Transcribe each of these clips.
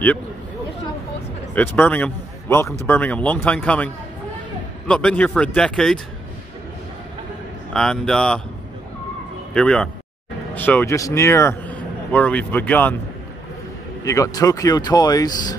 Yep. It's Birmingham. Welcome to Birmingham. Long time coming. Not been here for a decade. And uh, here we are. So just near where we've begun, you got Tokyo Toys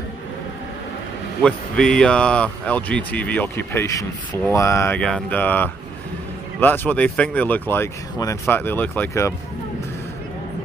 with the uh, LG TV occupation flag and uh, that's what they think they look like when in fact they look like a,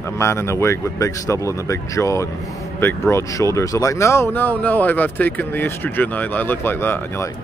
a man in a wig with big stubble and a big jaw and big broad shoulders. They're like, no, no, no, I've, I've taken the estrogen, I, I look like that. And you're like,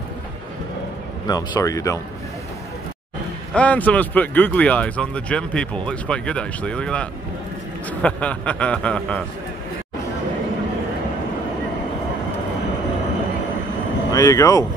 no, I'm sorry, you don't. And someone's put googly eyes on the gym people. Looks quite good actually, look at that. there you go.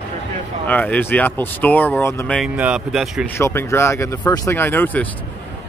Alright, here's the Apple Store. We're on the main uh, pedestrian shopping drag, and the first thing I noticed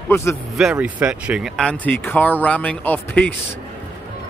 was the very fetching anti-car ramming of peace.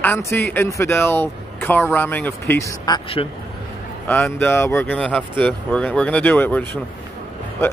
Anti-infidel car ramming of peace action. And uh, we're gonna have to, we're gonna, we're gonna do it. We're just gonna,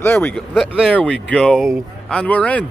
there we go, there we go. And we're in.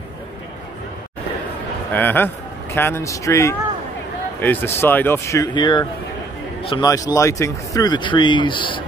Uh-huh. Cannon Street is the side offshoot here. Some nice lighting through the trees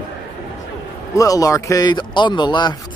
little arcade on the left.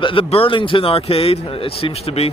The, the, Burlington arcade, it seems to be.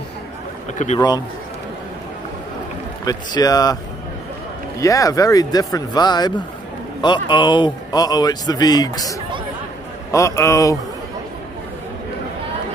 I could be wrong. But uh, yeah, very different vibe. Uh-oh, uh-oh, it's the Viegs. Uh-oh.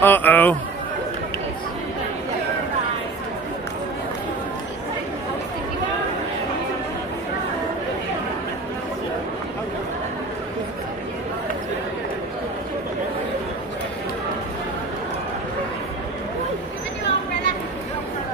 Uh-oh.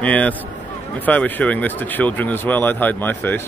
Yes, if I was showing this to children as well, I'd hide my face.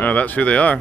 Oh, that's who they are.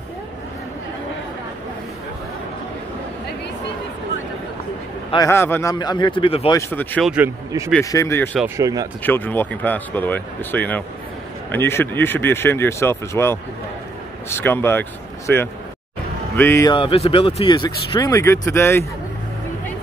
I have, and I'm, I'm here to be the voice for the children. You should be ashamed of yourself showing that to children walking past, by the way, just so you know. And you should you should be ashamed of yourself as well. Scumbags. See ya. The uh, visibility is extremely good today.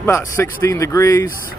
About 16 degrees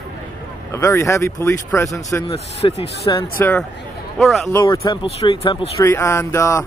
a very heavy police presence in the city centre. We're at Lower Temple Street, Temple Street, and uh,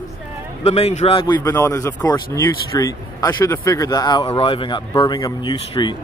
the main drag we've been on is, of course, New Street. I should have figured that out arriving at Birmingham New Street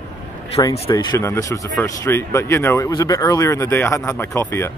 train station, and this was the first street. But, you know, it was a bit earlier in the day. I hadn't had my coffee yet.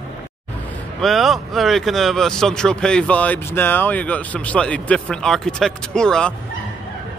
Well, very kind of uh, Saint-Tropez vibes now. You've got some slightly different architectura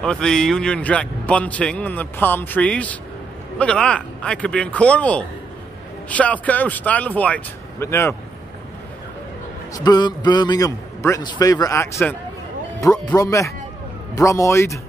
with the Union Jack bunting and the palm trees. Look at that. I could be in Cornwall. South Coast, Isle of Wight. But no. It's Bir Birmingham, Britain's favourite accent. Br Brumme, Brumoid,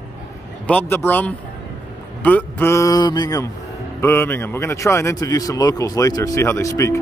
Bogda Brum, B Birmingham. Birmingham. We're going to try and interview some locals later, see how they speak.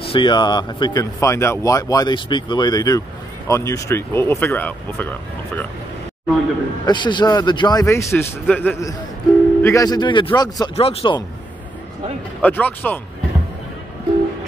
See uh, if we can find out why, why they speak the way they do on New Street. We'll, we'll figure it out. We'll figure it out. We'll figure it out. This is uh, the Jive Aces. The, the, the, you guys are doing a drug, drug song. A drug song.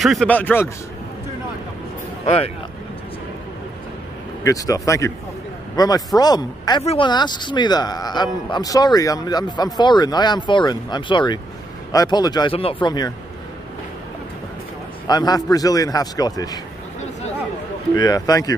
Truth about drugs. All right. Good stuff. Thank you. Where am I from? Everyone asks me that. I'm, I'm sorry. I'm, I'm, I'm foreign. I am foreign. I'm sorry. I apologize. I'm not from here. I'm half Brazilian, half Scottish. Yeah, thank you.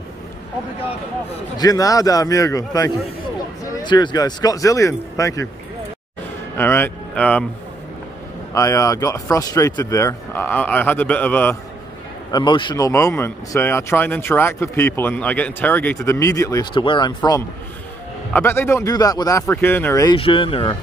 De amigo. Thank you. Cheers, guys. Scott Zillion. Thank you. All right. Um, I uh, got frustrated there. I, I, had a bit of a emotional moment saying I try and interact with people and I get interrogated immediately as to where I'm from. I bet they don't do that with African or Asian or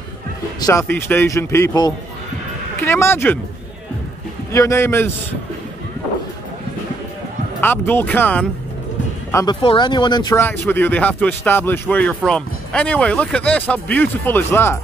Southeast Asian people. Can you imagine? Your name is Abdul Khan and before anyone interacts with you they have to establish where you're from. Anyway, look at this, how beautiful is that?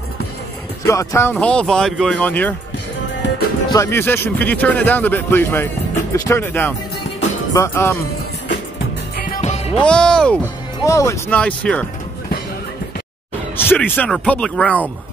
Got a town hall vibe going on here. It's like, musician, could you turn it down a bit, please, mate? Just turn it down. But, um, whoa! Whoa, it's nice here. City Center Public Realm.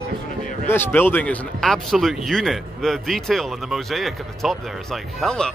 This building is an absolute unit. The detail and the mosaic at the top there is like, hello.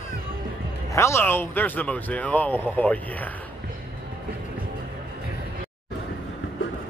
Hello, there's the mosaic. Oh, yeah.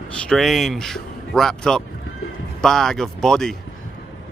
Strange, wrapped up bag of body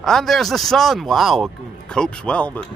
and there's the sun. Wow, copes well, but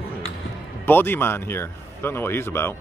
body man here. Don't know what he's about.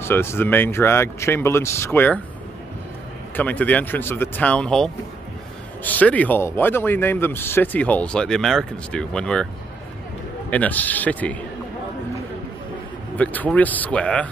So this is the main drag, Chamberlain Square. Coming to the entrance of the town hall. City Hall. Why don't we name them city halls like the Americans do when we're in a city? Victoria Square.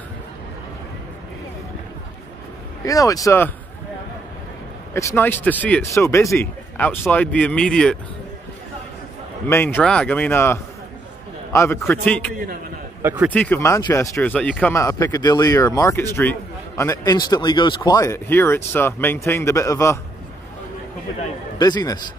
You know, it's uh, it's nice to see it so busy outside the immediate main drag. I mean, uh, I have a critique. A critique of Manchester is that you come out of Piccadilly or Market Street and it instantly goes quiet. Here it's uh, maintained a bit of a busyness,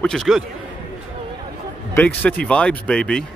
which is good. Big city vibes, baby.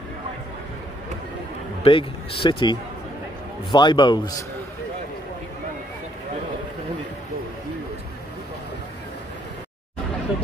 Big city vibos.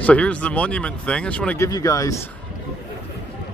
So here's the monument thing. I just want to give you guys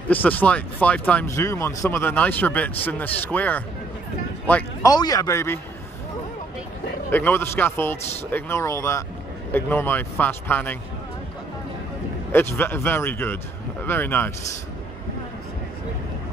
just a slight five times zoom on some of the nicer bits in this square. Like, oh yeah, baby. Ignore the scaffolds, ignore all that, ignore my fast panning. It's very good, very nice.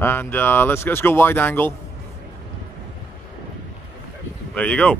And uh, let's, let's go wide angle. There you go.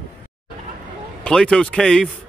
Plato's Cave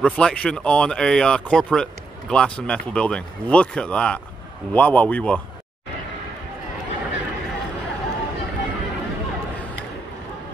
reflection on a uh, corporate glass and metal building. Look at that. Wow, wow, wee wah.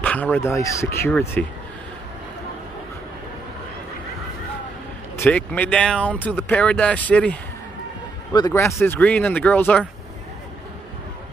Paradise Security. Take me down to the Paradise City where the grass is green and the girls are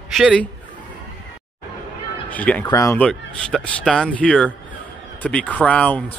shitty. She's getting crowned. Look, st stand here to be crowned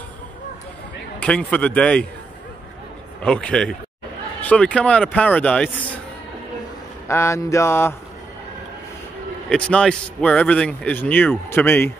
king for the day. Okay. So we come out of paradise and uh, it's nice where everything is new to me.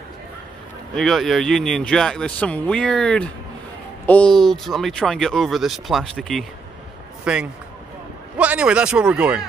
You got your Union Jack. There's some weird old, let me try and get over this plasticky thing. Well, anyway, that's where we're going.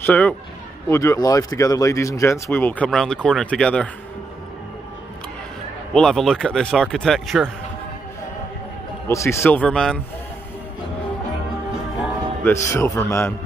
So, we'll do it live together, ladies and gents. We will come around the corner together. We'll have a look at this architecture. We'll see Silverman. This Silverman.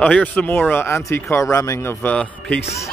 Oh, here's some more uh, anti-car ramming of uh, peace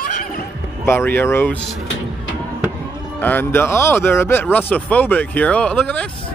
barrieros. And, uh, oh, they're a bit Russophobic here. Oh, look at this.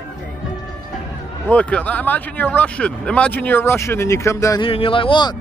Look at that. Imagine you're Russian. Imagine you're Russian and you come down here and you're like, what?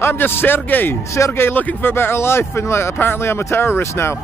I'm just Sergey. Sergey looking for a better life and like, apparently I'm a terrorist now.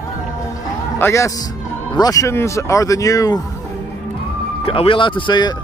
I guess Russians are the new are we allowed to say it?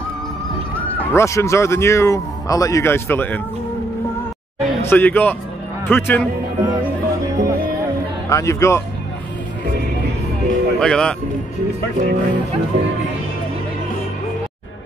Russians are the new... I'll let you guys fill it in. So you got Putin, and you've got... Look at that.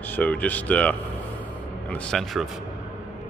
So just uh, in the center of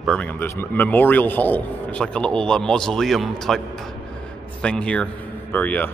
Birmingham, there's Memorial Hall. It's like a little uh, mausoleum type thing here. Very, uh,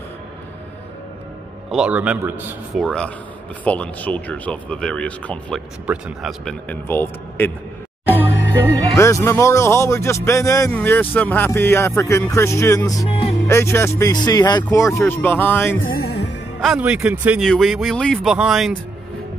a lot of remembrance for uh, the fallen soldiers of the various conflicts Britain has been involved in. There's Memorial Hall we've just been in. There's some happy African Christians. HSBC headquarters behind. And we continue. We, we leave behind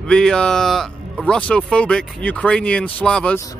the uh, Russophobic Ukrainian Slavas.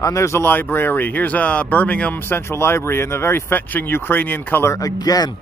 And there's a library. Here's a Birmingham Central Library in a very fetching Ukrainian color again.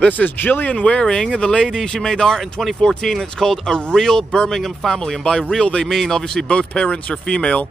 This is Gillian Wearing, the lady, she made art in 2014. It's called A Real Birmingham Family. And by real, they mean obviously both parents are female.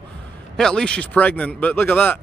Hey, at least she's pregnant, but look at that.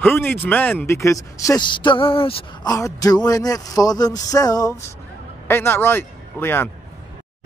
Who needs men? Because sisters are doing it for themselves. Ain't that right, Leanne?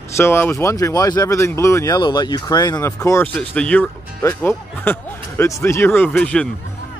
So I was wondering, why is everything blue and yellow like Ukraine? And of course, it's the Euro... Whoa. it's the Eurovision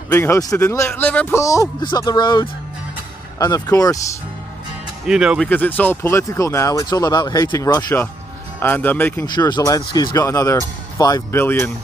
being hosted in Liverpool, just up the road. And of course, you know, because it's all political now. It's all about hating Russia and uh, making sure Zelensky's got another five billion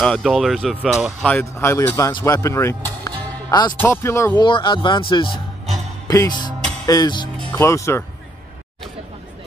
uh, dollars of uh, high, highly advanced weaponry. As popular war advances, peace is closer.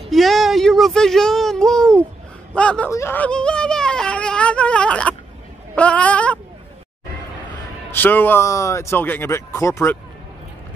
Yeah, Eurovision! Woo! So uh, it's all getting a bit corporate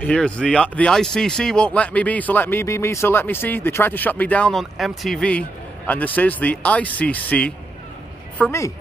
Here's the uh, the ICC won't let me be, so let me be me, so let me see. They tried to shut me down on MTV, and this is the ICC for me.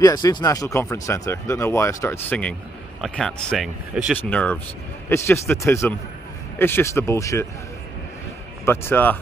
Yeah, it's the International Conference Center. Don't know why I started singing. I can't sing. It's just nerves. It's just the tism. It's just the bullshit. But uh,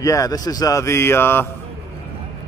yeah, this is uh, the. Uh,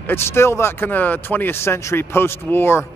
it's still that kind of 20th century post-war,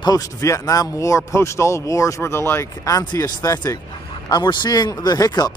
post-Vietnam War, post all wars where they're like anti-aesthetic, and we're seeing the hiccup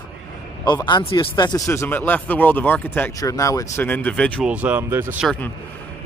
of anti-aestheticism. It left the world of architecture. And now it's in individuals. Um, there's a certain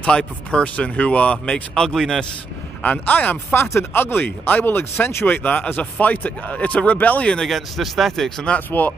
type of person who uh, makes ugliness and I am fat and ugly. I will accentuate that as a fight. It's a rebellion against aesthetics, and that's what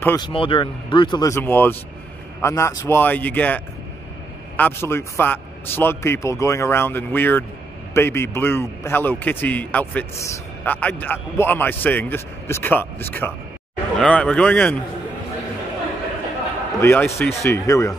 postmodern brutalism was. And that's why you get absolute fat slug people going around in weird baby blue Hello Kitty outfits. I, I, what am I saying? Just, just cut, just cut. All right, we're going in. The ICC, here we are.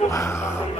Wow.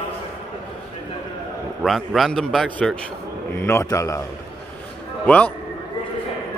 Ran random bag search, not allowed. Well,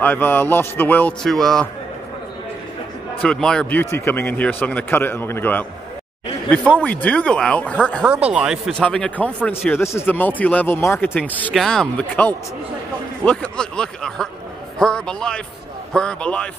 I've uh, lost the will to uh, to admire beauty coming in here, so I'm going to cut it and we're going to go out. Before we do go out, Her Herbalife is having a conference here. This is the multi-level marketing scam, the cult. Look at look look at Her Herbalife, Herbalife.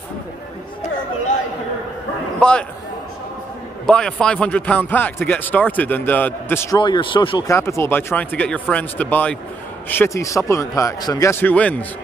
Herbalife. But buy a 500 pound pack to get started and uh, destroy your social capital by trying to get your friends to buy shitty supplement packs. And guess who wins?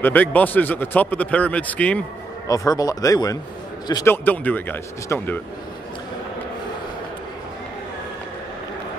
The big bosses at the top of the pyramid scheme of Herbalife. They win. Just don't don't do it, guys. Just don't do it.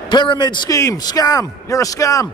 Pyramid scheme, scam. You're a scam.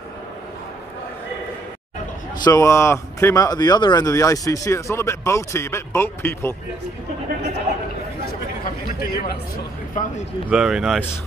So uh, came out of the other end of the ICC. It's a little bit boaty, a bit boat people. Very nice.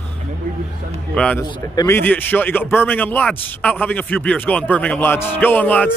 Man, immediate shot. You got Birmingham lads out having a few beers. Go on, Birmingham lads. Go on, lads.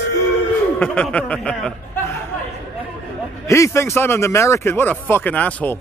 he thinks I'm an American. What a fucking asshole.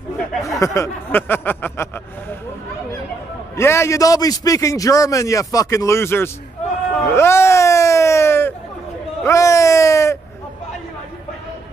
yeah, you'd all be speaking German, you fucking losers. Hey! Hey!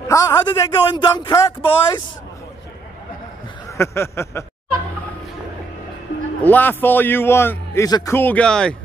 How, how did it go in Dunkirk, boys? Laugh all you want. He's a cool guy.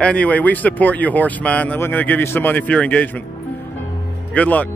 Anyway, we support you, horseman. We're going to give you some money for your engagement. Good luck.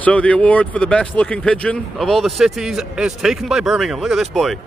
So the award for the best looking pigeon of all the cities is taken by Birmingham. Look at this boy.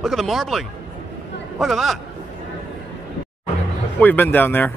Look at the marbling. Look at that. We've been down there.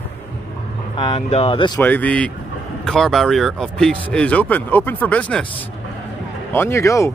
And uh, this way, the car barrier of peace is open. Open for business. On you go.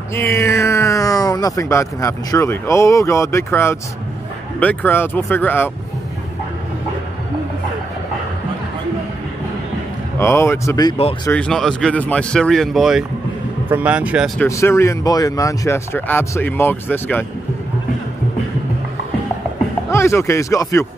Nothing bad can happen, surely. Oh God, big crowds. Big crowds, we'll figure it out. Oh, it's a beatboxer. He's not as good as my Syrian boy from Manchester. Syrian boy in Manchester absolutely mogs this guy. Oh, he's okay. He's got a few.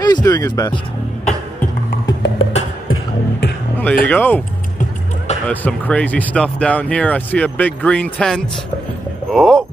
He's doing his best. Well, there you go. There's some crazy stuff down here. I see a big green tent. Oh!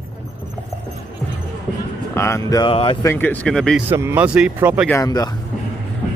And uh, I think it's going to be some muzzy propaganda.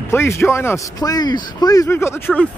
Please join us. Please, please, we've got the truth.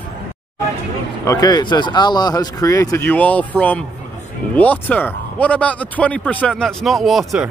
Okay, it says Allah has created you all from water. What about the 20% that's not water?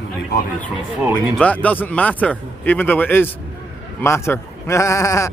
That doesn't matter, even though it is matter.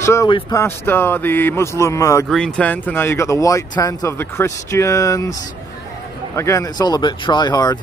So we've passed uh, the Muslim uh, green tent and now you've got the white tent of the Christians. Again, it's all a bit try-hard.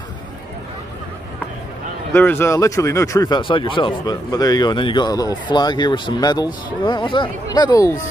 There is uh, literally no truth outside yourself, but, but there you go. And then you got a little flag here with some medals. What's that? Medals!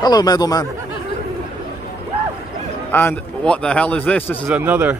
Hello, medal man. And what the hell is this? This is another,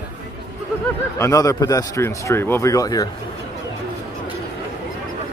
another pedestrian street. What have we got here?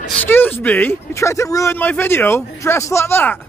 Excuse me? You tried to ruin my video dressed like that?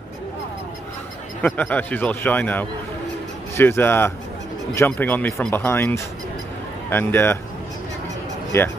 She's all shy now. She's uh, jumping on me from behind. And uh, yeah.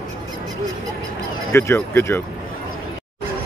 Good joke, good joke.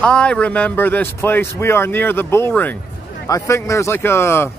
I remember this place. We are near the bull ring. I think there's like a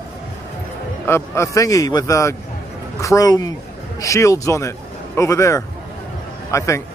a, a thingy with uh, chrome shields on it over there. I think.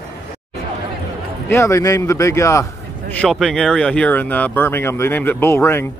Yeah, they named the big uh, shopping area here in uh, Birmingham, they named it Bull Ring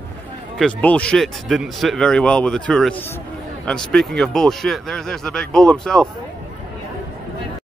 because bullshit didn't sit very well with the tourists. And speaking of bullshit, there's there's the big bull himself.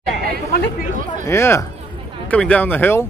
Yeah, coming down the hill.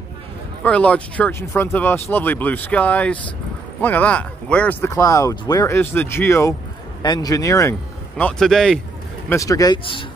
Very large church in front of us, lovely blue skies. Look at that. Where's the clouds? Where is the geo engineering? Not today, Mr. Gates.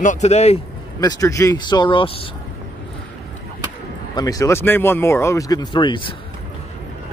Not today, Mr. G. Soros. Let me see. Let's name one more. Always good in threes.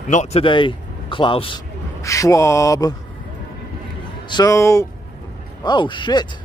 Not today, Klaus Schwab. So, oh shit.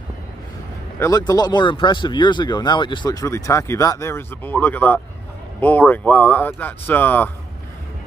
It looked a lot more impressive years ago. Now it just looks really tacky. That there is the bull. Look at that bull ring. Wow, that, that's uh,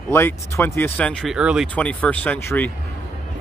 late 20th century, early 21st century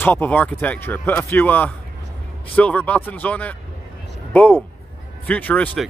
top of architecture. Put a few uh, silver buttons on it. Boom. Futuristic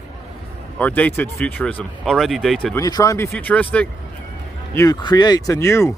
or dated futurism. Already dated. When you try and be futuristic, you create a new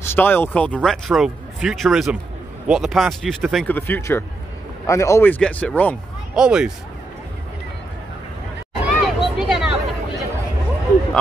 style called retro futurism. What the past used to think of the future. And it always gets it wrong. Always. And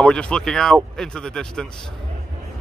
we're just looking out into the distance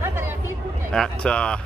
at uh,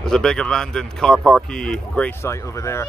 there's a big abandoned car parky grey site over there.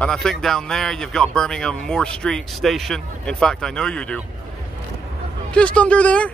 And I think down there you've got Birmingham Moor Street Station. In fact, I know you do. Just under there.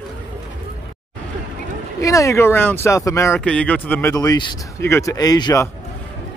You know, you go around South America, you go to the Middle East, you go to Asia.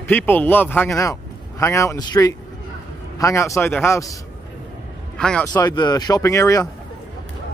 People love hanging out. Hang out in the street, hang outside their house, hang outside the shopping area.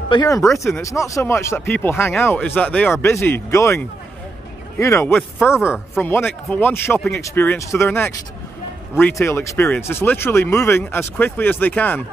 But here in Britain, it's not so much that people hang out, is that they are busy going, you know, with fervor from one, from one shopping experience to their next retail experience. It's literally moving as quickly as they can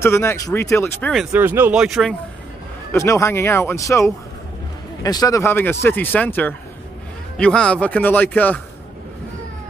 to the next retail experience. There is no loitering, there's no hanging out, and so instead of having a city centre, you have a kind of like a,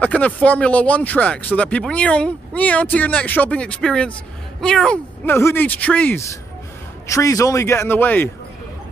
a kind of Formula One track so that people, you know, to your next shopping experience, you no, who needs trees? Trees only get in the way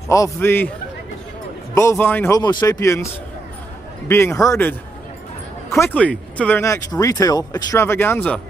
of the bovine Homo sapiens being herded quickly to their next retail extravaganza.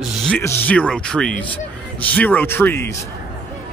Z zero trees. Zero trees.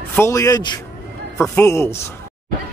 Foliage for fools.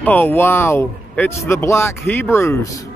Oh wow, it's the black Hebrews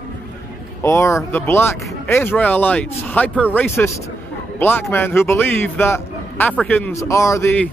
or the black Israelites, hyper racist black men who believe that Africans are the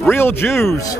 real Jews.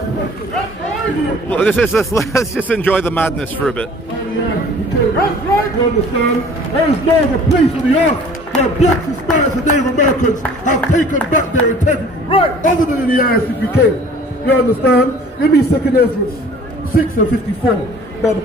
This is this, let's just enjoy the madness for a bit. That's right, you understand? There is no other place on the earth where blacks, Hispanics, and Native Americans have taken back their integrity. Right. Other than in the ISUPK. You understand? Give me second Ezra 6 and 54, Bible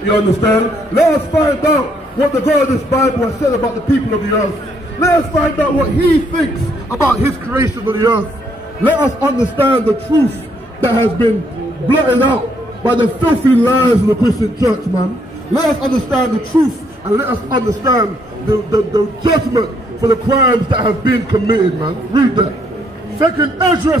You understand? Let us find out what the God of this Bible has said about the people of the earth. Let us find out what he thinks about his creation of the earth. Let us understand the truth that has been blotted out by the filthy lies of the Christian church, man. Let us understand the truth and let us understand the, the, the judgment for the crimes that have been committed, man. Read that. Second Ezra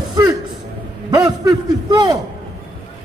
6, verse 54.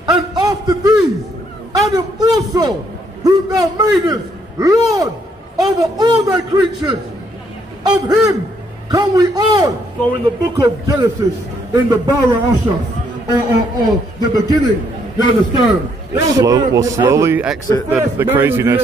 And after these, Adam also, whom thou madest Lord over all thy creatures, of him come we all. So in the book of Genesis, in the Bara Ashaf, or, or, or the beginning, you understand? Slow, we'll slowly exit the, the craziness.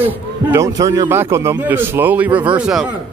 Don't turn your back on them. Just slowly reverse out.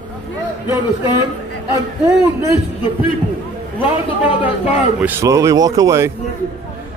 You understand? And all nations of people round about that time. We slowly walk away.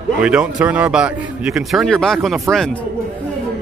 We don't turn our back. You can turn your back on a friend,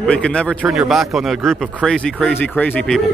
but you can never turn your back on a group of crazy, crazy, crazy people.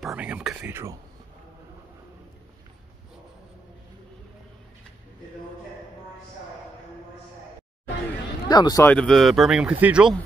Birmingham Cathedral. Down the side of the Birmingham Cathedral,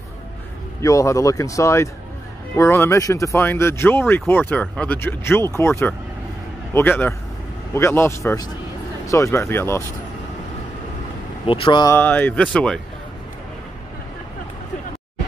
you all had a look inside. We're on a mission to find the jewellery quarter, or the jewel quarter. We'll get there. We'll get lost first. It's always better to get lost. We'll try this away.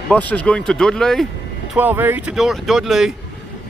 Bus is going to Dudley, 12A to Dudley.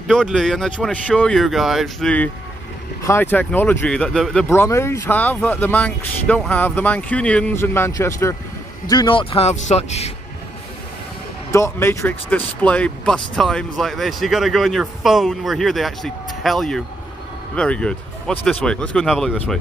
Dudley and I just want to show you guys the high technology that the, the Brummies have that the Mancs don't have. The Mancunians in Manchester do not have such dot matrix display bus times like this. You gotta go in your phone where here they actually tell you. Very good. What's this way? Let's go and have a look this way.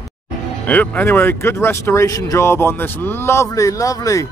Yep, anyway, good restoration job on this lovely, lovely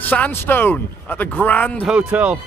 sandstone at the Grand Hotel.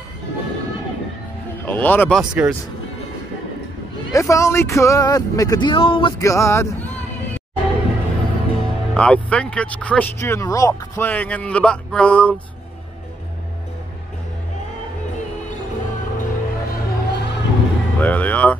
A lot of buskers. If I only could make a deal with God. I think it's Christian rock playing in the background. There they are.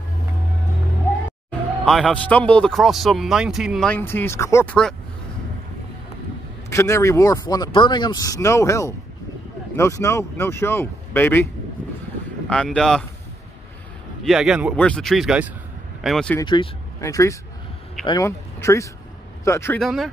I have stumbled across some 1990s corporate Canary Wharf, one at Birmingham Snow Hill. No snow, no show, baby. And uh, yeah, again, where's the trees, guys? Anyone see any trees? Any trees? Anyone? Trees? Is that a tree down there?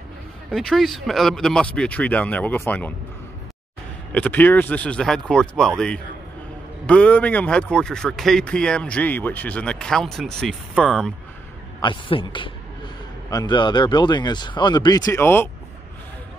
Any trees? Uh, there must be a tree down there. We'll go find one. It appears this is the headquarters, well, the Birmingham headquarters for KPMG, which is an accountancy firm, I think. And uh, their building is on the BT. Oh,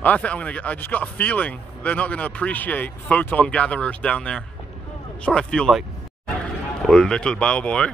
I think I'm gonna get, I just got a feeling they're not gonna appreciate photon gatherers down there. That's what I feel like. Little bow boy.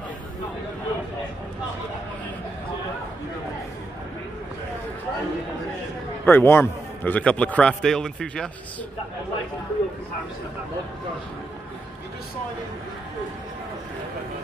Very warm. There's a couple of craft ale enthusiasts.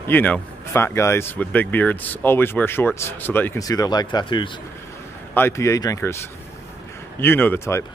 You know, fat guys with big beards always wear shorts so that you can see their leg tattoos. IPA drinkers. You know the type.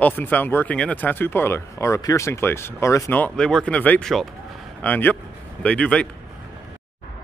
Often found working in a tattoo parlor or a piercing place, or if not, they work in a vape shop. And yep, they do vape.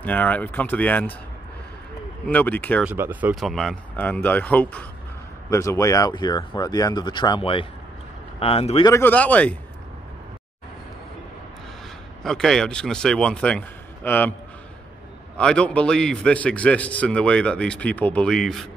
All right, we've come to the end. Nobody cares about the Photon Man, and I hope there's a way out here. We're at the end of the tramway, and we gotta go that way. Okay, I'm just gonna say one thing. Um, I don't believe this exists in the way that these people believe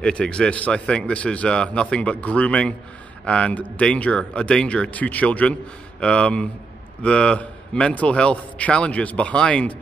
it exists. I think this is uh, nothing but grooming and danger, a danger to children. Um, the mental health challenges behind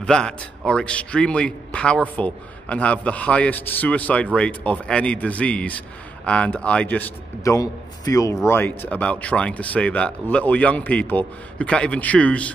that are extremely powerful and have the highest suicide rate of any disease. And I just don't feel right about trying to say that little young people who can't even choose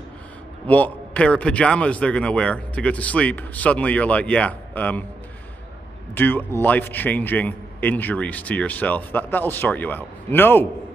what pair of pajamas they're going to wear to go to sleep, suddenly you're like, yeah, um, do life changing injuries to yourself. That, that'll sort you out. No!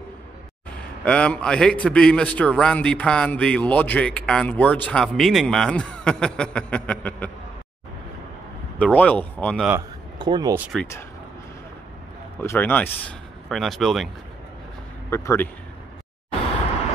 Um, I hate to be Mr. Randy Pan, the logic and words have meaning man. the Royal on uh, Cornwall Street. Looks very nice. Very nice building. Very pretty.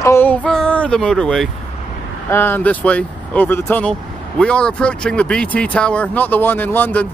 Over the motorway and this way over the tunnel. We are approaching the BT Tower, not the one in London,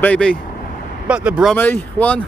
baby, but the Brummie one.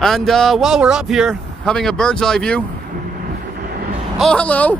And uh, while we're up here, having a bird's eye view, oh hello,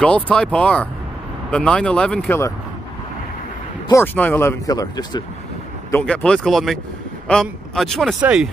Golf Type R, the 911 killer. Porsche 911 killer, just to, don't get political on me. Um, I just want to say,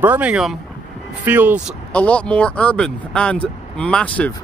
Birmingham feels a lot more urban and massive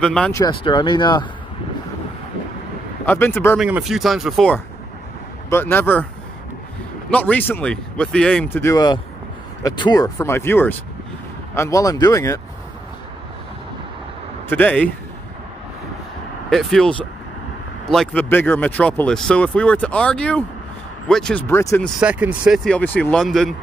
than Manchester. I mean, uh, I've been to Birmingham a few times before, but never, not recently, with the aim to do a, a tour for my viewers. And while I'm doing it, today, it feels like the bigger metropolis. So if we were to argue which is Britain's second city, obviously London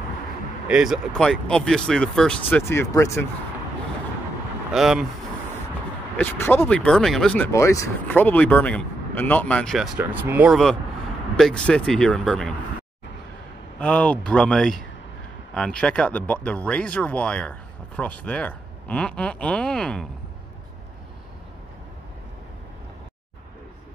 is quite obviously the first city of Britain. Um, it's probably Birmingham, isn't it, boys? Probably Birmingham and not Manchester. It's more of a big city here in Birmingham. Oh, Brummy. And check out the, the razor wire across there. Mm-mm-mm.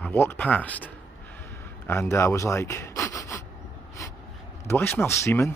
I walked past and uh, I was like, do I smell semen?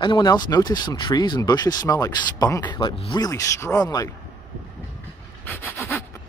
Anyone else notice some trees and bushes smell like spunk? Like really strong, like...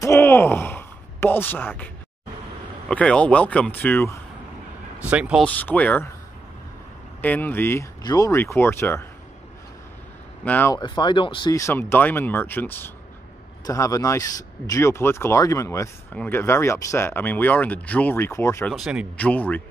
Oh, ballsack. Okay, all welcome to St. Paul's Square in the jewelry quarter. Now, if I don't see some diamond merchants to have a nice geopolitical argument with, I'm going to get very upset. I mean, we are in the jewelry quarter. I don't see any jewelry.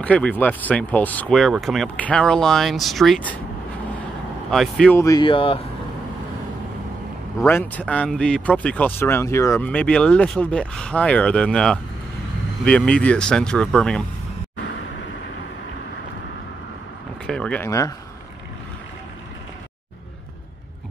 Okay, we've left St. Paul's Square. We're coming up Caroline Street. I feel the uh, rent and the property costs around here are maybe a little bit higher than uh, the immediate centre of Birmingham. Okay, we're getting there.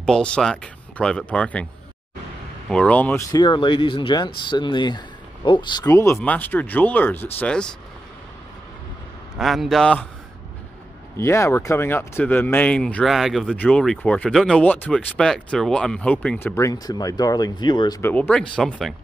Ballsack private parking. We're almost here, ladies and gents, in the oh School of Master Jewelers. It says, and uh, yeah, we're coming up to the main drag of the jewelry quarter. Don't know what to expect or what I'm hoping to bring to my darling viewers, but we'll bring something.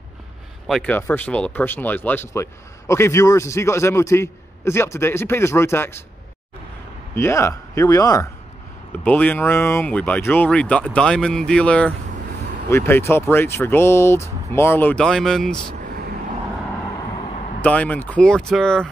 Like, uh, first of all, a personalized license plate. Okay, viewers, has he got his MOT? Is he up to date? Has he paid his road tax? Yeah, here we are. The bullion room, we buy jewelry, di diamond dealer, we pay top rates for gold, Marlowe diamonds, diamond quarter,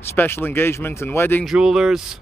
special engagement and wedding jewelers,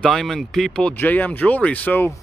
diamond people, JM jewelry. So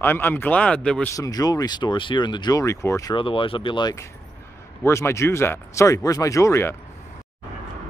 I'm, I'm glad there was some jewelry stores here in the jewelry quarter. Otherwise I'd be like, where's my Jews at? Sorry, where's my jewelry at?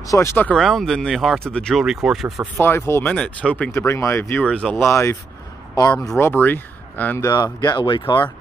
So I stuck around in the heart of the jewelry quarter for five whole minutes, hoping to bring my viewers a live armed robbery and uh, getaway car.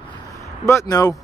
But no,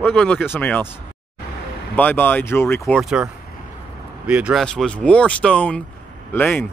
we'll go and look at something else. Bye bye, jewelry quarter. The address was Warstone Lane.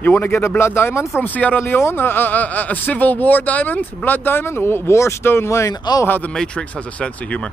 You want to get a blood diamond from Sierra Leone? A, a, a, Civil War diamond? Blood diamond? Warstone Lane. Oh, how the Matrix has a sense of humor.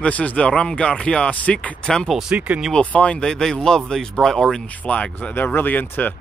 This is the Ramgarhia Sikh temple. Sikh, and you will find they, they love these bright orange flags. They're really into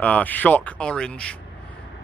uh, shock orange.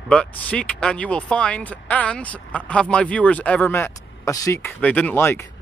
But seek and you will find, and have my viewers ever met a Sikh they didn't like?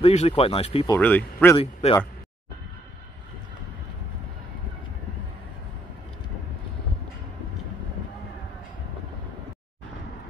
They're usually quite nice people, really. Really, they are.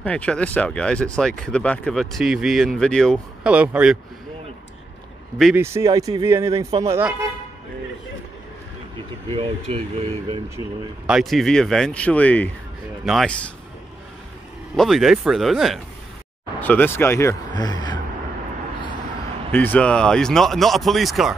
Hey, check this out, guys. It's like the back of a TV and video. Hello, how are you? Good morning. BBC, ITV, anything fun like that? It could be ITV eventually. ITV eventually. Yeah. Nice. Lovely day for it though, isn't it? So this guy here, he's uh, he's not not a police car.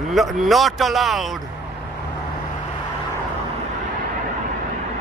Not, not allowed.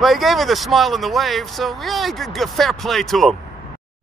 Well, he gave me the smile and the wave, so yeah, good, good, fair play to him.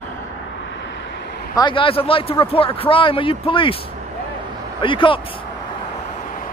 Hi guys, I'd like to report a crime. Are you police? Are you cops?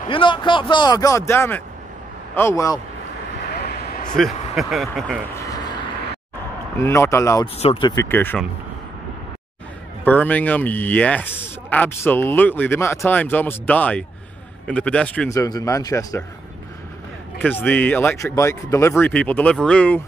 You're not cops? Oh, god damn it. Oh well. not allowed certification. Birmingham, yes, absolutely. The amount of times I almost die in the pedestrian zones in Manchester because the electric bike delivery people, Deliveroo,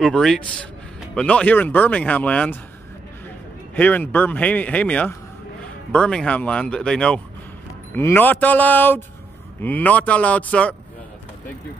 Uber Eats, but not here in Birmingham land here in Birmingham, Birmingham land, they know not allowed, not allowed, sir. Yeah, thank you.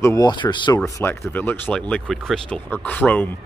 The water is so reflective, it looks like liquid crystal or chrome.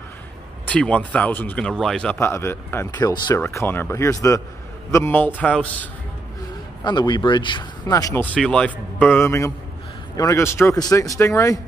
T1000 is going to rise up out of it and kill Sarah Connor. But here's the, the Malt House and the Wee Bridge, National Sea Life, Birmingham. You want to go stroke a stingray?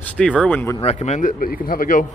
Steve Irwin wouldn't recommend it, but you can have a go.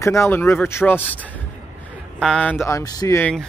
Canal and River Trust and I'm seeing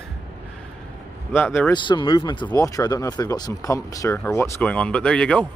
that there is some movement of water. I don't know if they've got some pumps or, or what's going on, but there you go.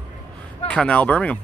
Canal Birmingham.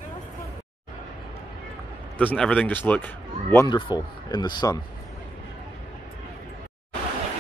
Doesn't everything just look wonderful in the sun?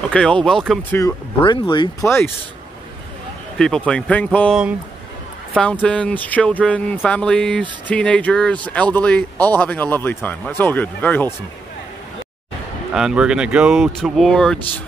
Okay, all welcome to Brindley Place. People playing ping pong, fountains, children, families, teenagers, elderly, all having a lovely time. It's all good, very wholesome and we're gonna go towards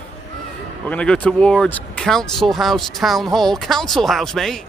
we're gonna go towards Council House Town Hall. Council House, mate.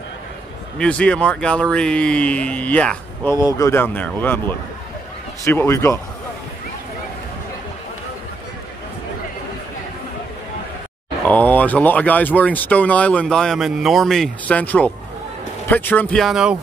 Museum Art Gallery. Yeah. Well, we'll go down there. We'll go have a look. See what we've got. Oh, there's a lot of guys wearing Stone Island. I am in Normie Central. Pitcher and piano.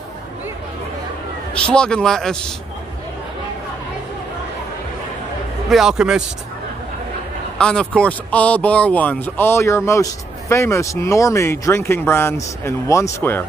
Slug and lettuce. The Alchemist and of course all bar ones, all your most famous normie drinking brands in one square.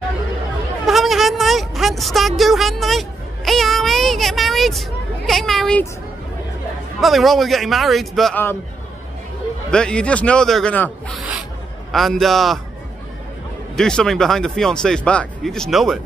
We're having a hen night, hen, stag do hen night. ARA, get married, getting married. Nothing wrong with getting married, but um, that you just know they're gonna and uh, do something behind the fiance's back. You just know it.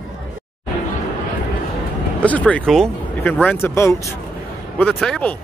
This is pretty cool. You can rent a boat with a table.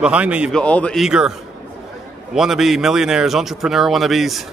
Behind me, you've got all the eager wannabe millionaires, entrepreneur wannabes,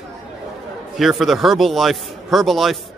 here for the Herbalife, Herbalife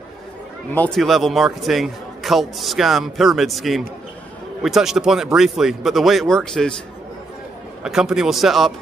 multi-level marketing cult scam pyramid scheme. We touched upon it briefly, but the way it works is a company will set up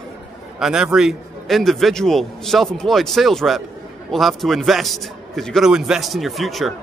and every individual self-employed sales rep will have to invest because you've got to invest in your future.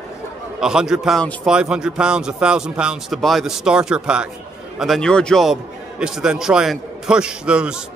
A hundred pounds, five hundred pounds, a thousand pounds to buy the starter pack. And then your job is to then try and push those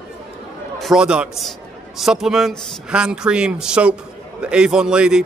products, supplements, hand cream, soap, the Avon lady,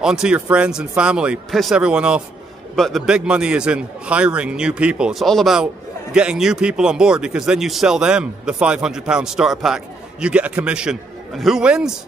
onto your friends and family, piss everyone off. But the big money is in hiring new people. It's all about getting new people on board because then you sell them the 500 pound starter pack, you get a commission. And who wins?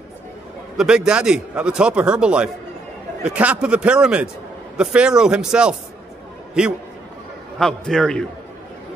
The big daddy at the top of Herbalife. The cap of the pyramid. The pharaoh himself. He, how dare you?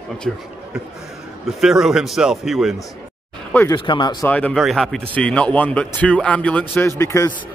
I'm joking. the pharaoh himself, he wins. We've just come outside. I'm very happy to see not one but two ambulances because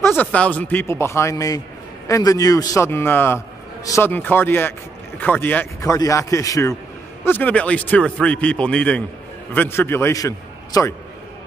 there's a thousand people behind me in the new sudden, uh, sudden cardiac, cardiac, cardiac issue. There's going to be at least two or three people needing ventribulation. Sorry,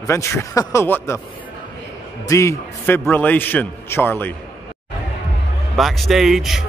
ventri. what the? Defibrillation, Charlie. Backstage.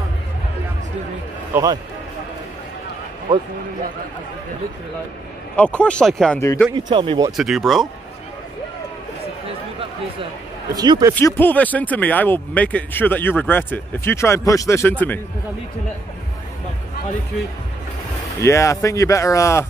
Oh hi. What? Of course I can do. Don't you tell me what to do, bro. If you if you pull this into me, I will make it sure that you regret it. If you try and push this into me. Yeah, I think you better uh,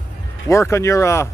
work on your uh,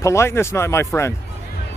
politeness now, my friend.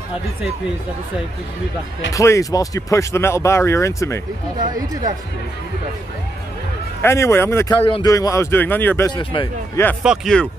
I did say please, I did say please move back there. Please, whilst you push the metal barrier into me. He did, uh, he did ask you. He did ask you. Anyway, I'm going to carry on doing what I was doing. None of your business, mate. Yeah, fuck you.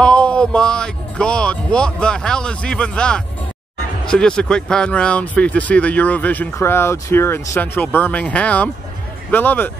Oh my god, what the hell is even that? So just a quick pan round for you to see the Eurovision crowds here in central Birmingham. They love it.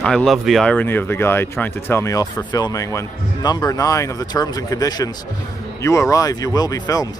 I love the irony of the guy trying to tell me off for filming when number nine of the terms and conditions, you arrive, you will be filmed.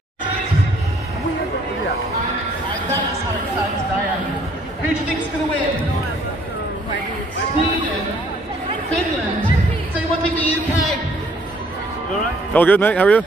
All good, mate? How are you?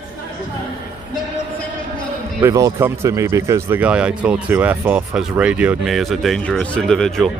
They've all come to me because the guy I told to F off has radioed me as a dangerous individual,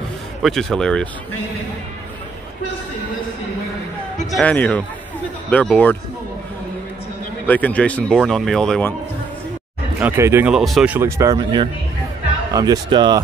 which is hilarious. Anywho, they're bored. They can Jason Bourne on me all they want. Okay, doing a little social experiment here. I'm just uh,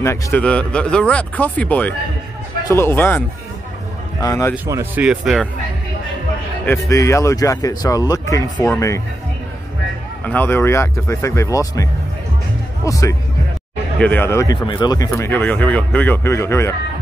next to the, the, the rep coffee boy. It's a little van. And I just want to see if they're if the yellow jackets are looking for me and how they'll react if they think they've lost me. We'll see. Here they are, they're looking for me, they're looking for me. Here we go, here we go, here we go, here we go, here we are.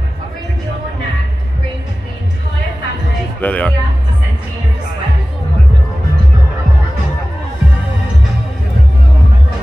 There they are.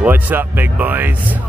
What's up, big boys?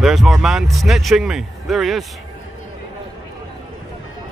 There's more man snitching me. There he is.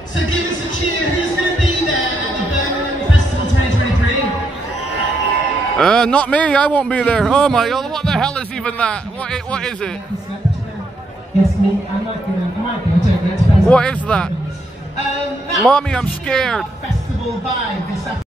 So give us a cheer. Who's going to be there at the Birmingham Festival 2023? Uh, not me. I won't be there. Oh my god! What the hell is even that? What? i- What is it? Yes, me. I might be there. I might be. I don't know. It depends. What is that? Um, that Mommy, I'm scared. festival vibe this afternoon.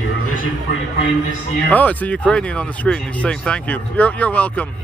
Eurovision for Ukraine this year. Oh, it's a Ukrainian on the screen. He's saying thank you. You're you're welcome.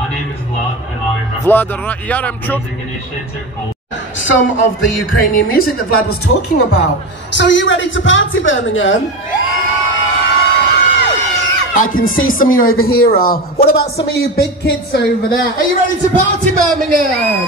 My name is Vlad and I Vlad represent Yaremchuk. an initiative called Some of the Ukrainian music that Vlad was talking about. So are you ready to party, Birmingham? I can see some of you over here are. What about some of you big kids over there? Are you ready to party, Birmingham?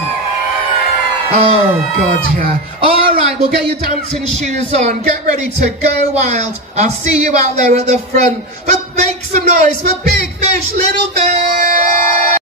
Oh, God, yeah. All right, well, get your dancing shoes on. Get ready to go wild. I'll see you out there at the front. But make some noise for Big Fish, Little Fish!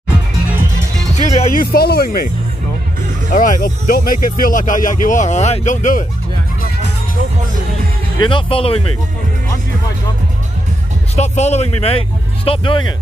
Excuse me. Are you following me? No. All right. Well, don't make it feel like I like you are. All right. Don't do it. Yeah. You're not following me. I'm here by job. Stop following me, mate. Stop doing it.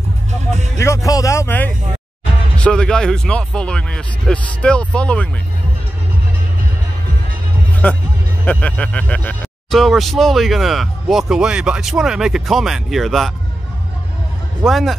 You got called out, mate. So the guy who's not following me is, is still following me. so we're slowly gonna walk away, but I just wanted to make a comment here that when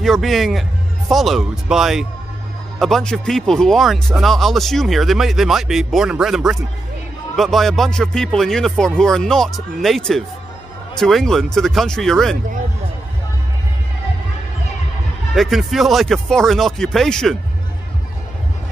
you're being followed by a bunch of people who aren't, and I'll, I'll assume here, they might, they might be born and bred in Britain, but by a bunch of people in uniform who are not native to England, to the country you're in, it can feel like a foreign occupation.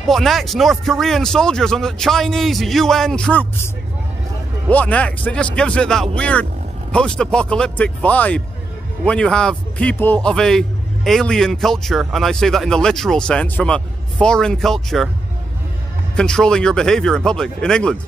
What next? North Korean soldiers on the Chinese UN troops. What next? It just gives it that weird post-apocalyptic vibe when you have people of a alien culture, and I say that in the literal sense, from a foreign culture, controlling your behavior in public in England.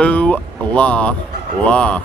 Ooh la la.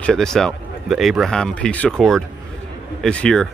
Check this out. The Abraham Peace Accord is here.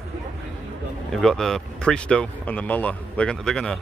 You've got the Priesto and the Mullah. They're gonna they're gonna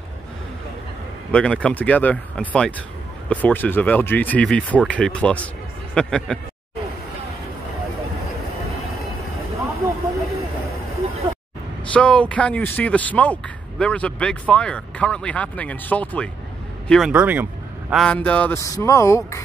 they're gonna come together and fight the forces of LGTV 4K plus. so can you see the smoke? There is a big fire currently happening in Saltley here in Birmingham and uh, the smoke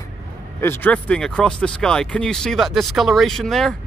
is drifting across the sky. Can you see that discoloration there?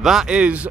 That is,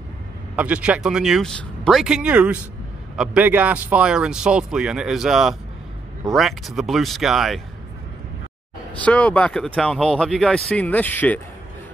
I've just checked on the news, breaking news, a big ass fire in Saltley and it has uh, wrecked the blue sky. So back at the town hall, have you guys seen this shit?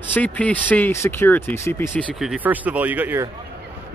CPC security, CPC security. First of all, you got your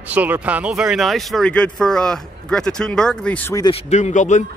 solar panel, very nice, very good for uh, Greta Thunberg, the Swedish doom goblin.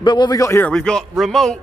But what we got here? We've got remote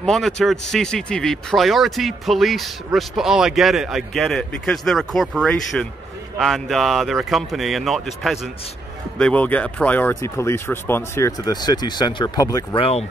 monitored CCTV, priority police response. Oh, I get it, I get it. Because they're a corporation and uh, they're a company and not just peasants, they will get a priority police response here to the city centre public realm.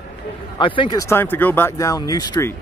I think it's time to go back down New Street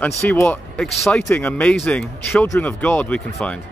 and see what exciting, amazing children of God we can find.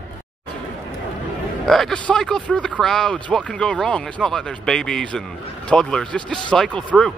Uh, just cycle through the crowds. What can go wrong? It's not like there's babies and toddlers. Just, just cycle through.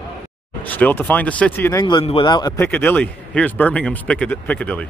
Still to find a city in England without a Piccadilly. Here's Birmingham's Piccadilly.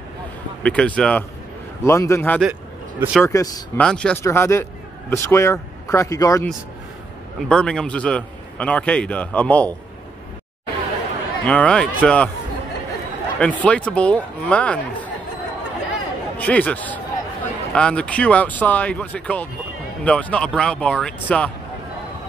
Because uh, London had it, the circus, Manchester had it, the square, Cracky Gardens, and Birmingham's is a, an arcade, a, a mall. All right, uh, inflatable man. Jesus. And the queue outside, what's it called? No, it's not a brow bar, it's uh,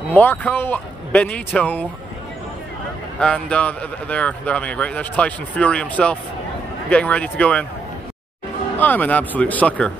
Marco Benito. And uh, they're, they're having a great, there's Tyson Fury himself getting ready to go in. I'm an absolute sucker.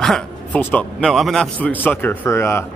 Full stop. No, I'm an absolute sucker for uh,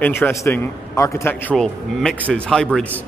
interesting architectural mixes, hybrids.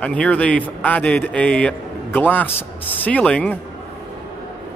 And here they've added a glass ceiling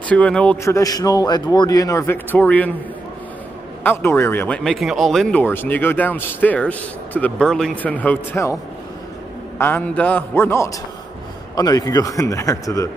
to an old traditional Edwardian or Victorian outdoor area, making it all indoors. And you go downstairs to the Burlington Hotel, and uh, we're not. Oh no, you can go in there to the.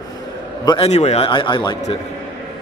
But anyway, I, I, I liked it.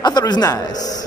I thought it was nice.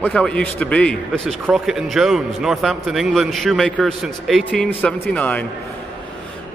Look how it used to be. This is Crockett and Jones, Northampton, England, shoemakers since 1879.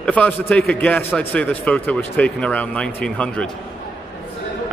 If I was to take a guess, I'd say this photo was taken around 1900.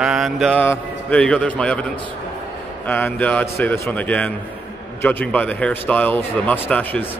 And uh, there you go, there's my evidence. And uh, I'd say this one again, judging by the hairstyles, the mustaches,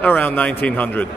around 1900.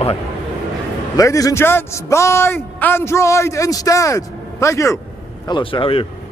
Oh. Ladies and gents, buy Android instead. Thank you. Hello, sir. How are you?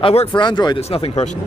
I work for Android. It's nothing personal.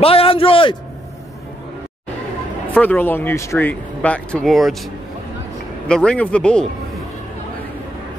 Buy Android. Further along New Street, back towards the Ring of the Bull.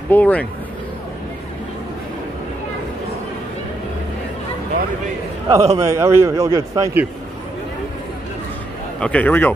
Bull Ring. Hello, mate. How are you? You all good? Thank you. Okay, here we go.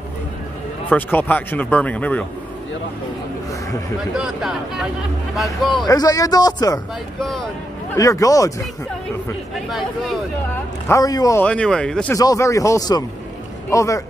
First cop action of Birmingham. Here we go. My daughter, my, my God, Is that your daughter? my God, Your God. my God. How are you all anyway? This is all very wholesome. All very.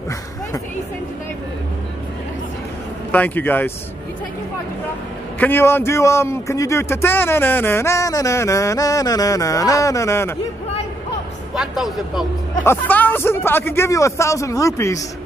Thank you guys. You take your photograph. Can you undo um? Can you do ta ta na na na na na na na na na na na na na na? You play pops. 1,000 pounds. A thousand? I could give you a thousand rupees.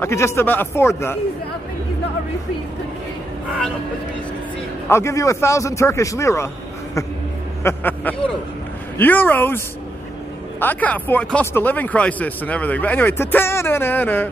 I could just about afford that. I'll give you a thousand Turkish lira. Euro. Euros? I can't afford cost of living crisis and everything. But anyway, ta ta na na na.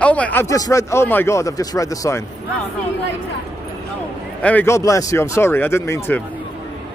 Oh my! I've just read. Oh my God! I've just read the sign. I'll see. Anyway, God bless you. I'm sorry. I didn't mean to.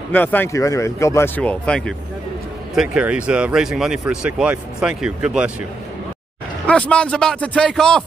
No, thank you. Anyway, God bless you all. Thank you. Take care. He's uh, raising money for his sick wife. Thank you. God bless you. This man's about to take off.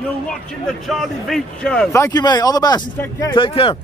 You're watching the Charlie Veitch show. Thank you, mate. All the best. Take care, Take care.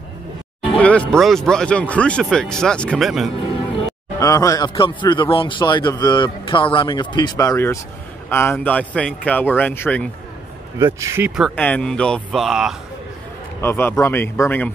Look at this. Bro's brought his own crucifix. That's commitment. All right, I've come through the wrong side of the car ramming of peace barriers, and I think uh, we're entering the cheaper end of uh, of uh, Brummie, Birmingham.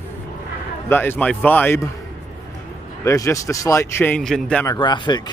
That is my vibe. There's just a slight change in demographic,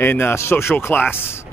in uh, social class,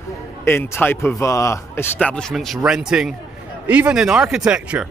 in type of uh, establishments renting, even in architecture.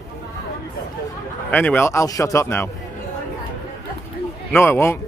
Anyway, I'll, I'll shut up now. No, I won't.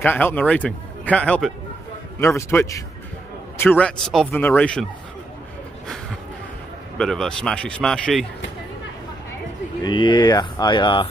Can't help narrating. Can't help it. Nervous twitch. Tourette's of the narration. Bit of a smashy smashy. Yeah, I uh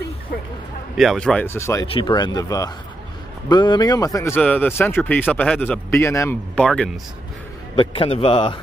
Yeah, I was right. It's a slightly cheaper end of uh Birmingham. I think there's a the centerpiece up ahead there's a B&M Bargains. The kind of uh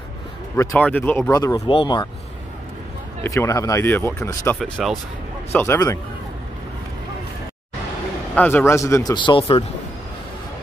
retarded little brother of Walmart. If you want to have an idea of what kind of stuff it sells. It sells everything. As a resident of Salford,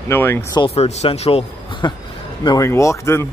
knowing Salford Central, knowing Walkden,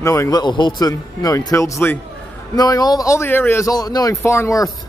knowing Little Hulton, knowing Tyldesley, knowing all, all the areas, all, knowing Farnworth,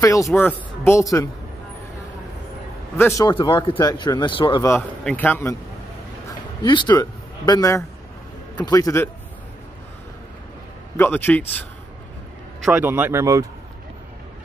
Failsworth, Bolton, this sort of architecture and this sort of uh, encampment, used to it, been there, completed it, got the cheats, tried on nightmare mode,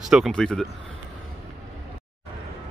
still completed it.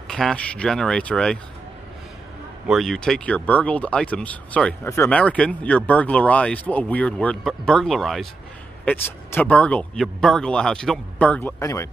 Cash generator, eh? where you take your burgled items. Sorry, if you're American, you're burglarized. What a weird word, Bur- burglarize. It's to burgle. You burgle a house. You don't burgle. Anyway,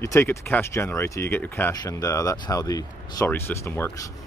you take it to cash generator, you get your cash, and uh, that's how the sorry system works.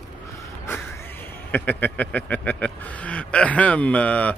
Uh,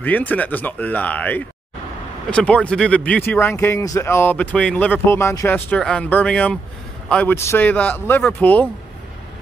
the internet does not lie. It's important to do the beauty rankings uh, between Liverpool, Manchester, and Birmingham. I would say that Liverpool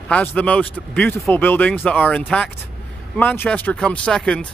has the most beautiful buildings that are intact. Manchester comes second,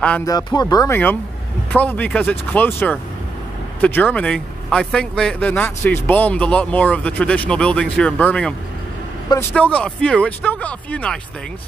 and uh, poor Birmingham, probably because it's closer to Germany. I think the, the Nazis bombed a lot more of the traditional buildings here in Birmingham, but it's still got a few. It's still got a few nice things.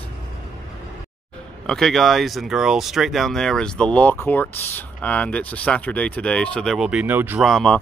Okay, guys and girls, straight down there is the law courts, and it's a Saturday today, so there will be no drama.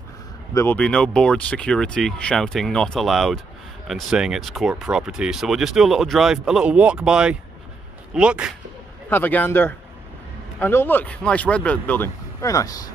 There will be no board security shouting not allowed and saying it's court property. So we'll just do a little drive, a little walk by, look, have a gander, and oh look, nice red building, very nice.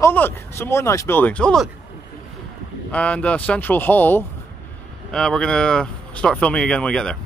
Oh look, some more nice buildings. Oh look, and uh, Central Hall. Uh, we're gonna start filming again when we get there.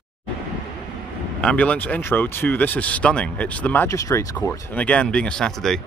Ambulance intro to this is stunning. It's the Magistrates Court, and again, being a Saturday,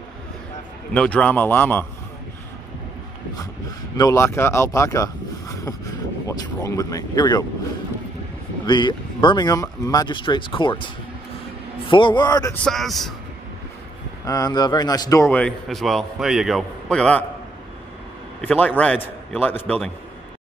no drama llama, no laka alpaca. What's wrong with me? Here we go. The Birmingham Magistrates Court. Forward, it says. And a very nice doorway as well. There you go. Look at that. If you like red, you'll like this building.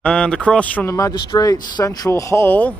And across from the Magistrates Central Hall,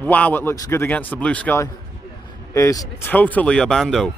wow, it looks good against the blue sky, is totally abando.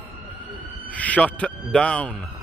Shut down.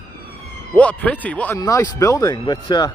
What a pity, what a nice building, but uh,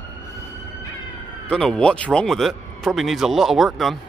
don't know what's wrong with it. Probably needs a lot of work done.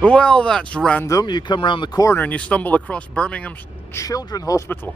Well, that's random. You come around the corner and you stumble across Birmingham's Children Hospital.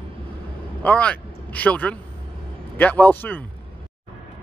All right, children, get well soon.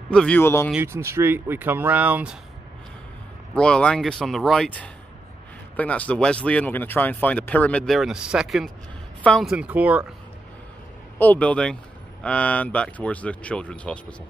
The view along Newton Street, we come round. Royal Angus on the right. I think that's the Wesleyan. We're going to try and find a pyramid there in a second. Fountain Court, old building, and back towards the Children's Hospital.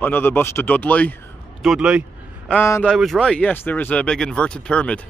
Another bus to Dudley. Dudley. And I was right, yes, there is a big inverted pyramid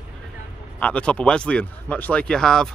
at the top of Wesleyan, much like you have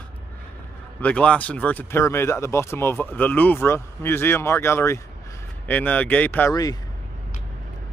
the glass inverted pyramid at the bottom of the Louvre Museum Art Gallery in uh, Gay Paris.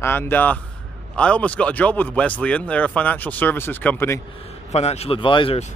And uh, I almost got a job with Wesleyan. They're a financial services company, financial advisors.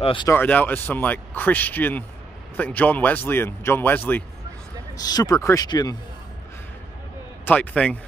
Uh, started out as some like Christian, I think John Wesleyan, John Wesley, super Christian type thing.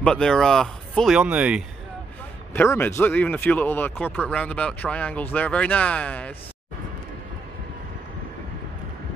But they're uh, fully on the pyramids. Look, even a few little uh, corporate roundabout triangles there. Very nice.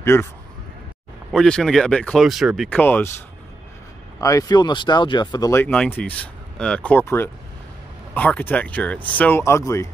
Beautiful. We're just going to get a bit closer because I feel nostalgia for the late 90s uh, corporate architecture. It's so ugly.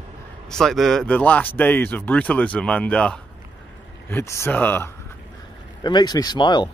It's like the, the last days of brutalism and uh, it's uh, it makes me smile.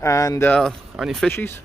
And uh, any fishies?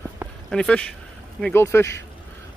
Any fish? Any goldfish?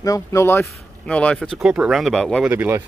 No, no life. No life. It's a corporate roundabout. Why would there be life?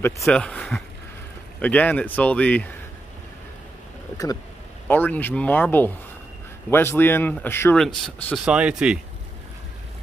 But uh, again, it's all the kind of orange marble Wesleyan Assurance Society.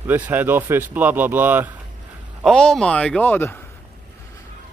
This head office, blah blah blah. Oh my god!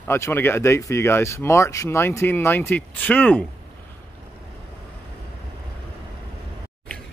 I just want to get a date for you guys. March 1992.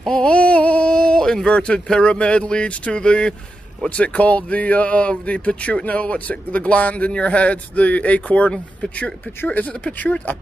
Oh, inverted pyramid leads to the what's it called? The uh, the pituit? No, what's it? The gland in your head, the acorn. Pituit? Pituit? Is it the pituit? Ah,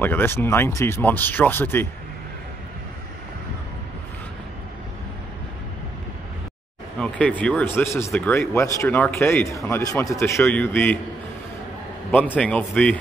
Look at this 90s monstrosity. Okay, viewers, this is the Great Western Arcade, and I just wanted to show you the bunting of the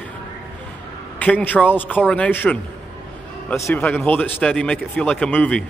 King Charles coronation. Let's see if I can hold it steady, make it feel like a movie.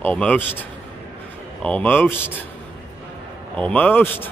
Almost. Almost. Almost.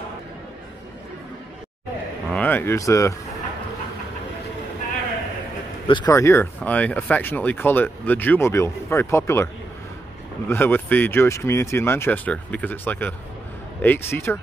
Alright, here's the... This car here, I affectionately call it the Jewmobile. Very popular with the Jewish community in Manchester because it's like a eight-seater.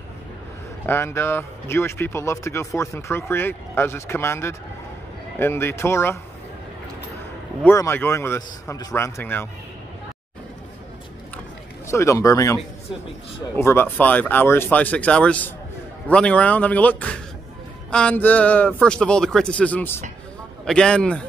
And uh, Jewish people love to go forth and procreate, as is commanded in the Torah. Where am I going with this? I'm just ranting now. So we've done Birmingham over about five hours, five, six hours, running around, having a look. And uh, first of all, the criticisms. Again,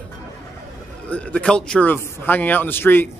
the culture of hanging out on the street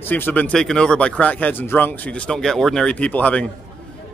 seems to have been taken over by crackheads and drunks. You just don't get ordinary people having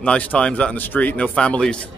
nice times out in the street, no families.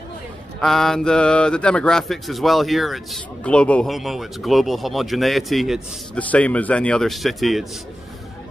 And uh, the demographics as well here, it's global homo, it's global homogeneity, it's the same as any other city. It's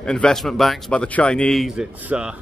investment banks by the Chinese, it's uh,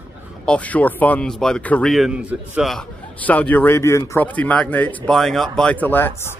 offshore funds by the Koreans, it's uh, Saudi Arabian property magnates buying up buy-to-lets.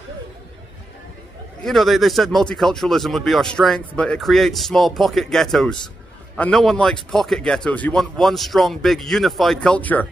You know, they, they said multiculturalism would be our strength, but it creates small pocket ghettos. And no one likes pocket ghettos. You want one strong, big, unified culture.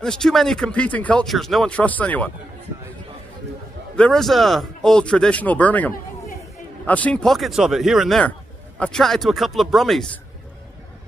And there's too many competing cultures. No one trusts anyone. There is a old traditional Birmingham. I've seen pockets of it here and there. I've chatted to a couple of Brummies.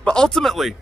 But ultimately,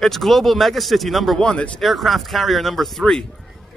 it's global megacity number one. It's aircraft carrier number three.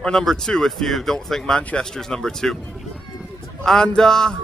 Or number two if you don't think Manchester's number two. And uh,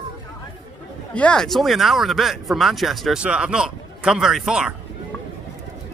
yeah, it's only an hour and a bit from Manchester, so I've not come very far.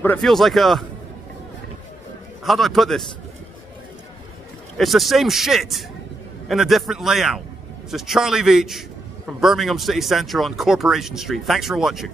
But it feels like a... How do I put this? It's the same shit in a different layout. This is Charlie Veitch from Birmingham City Centre on Corporation Street. Thanks for watching.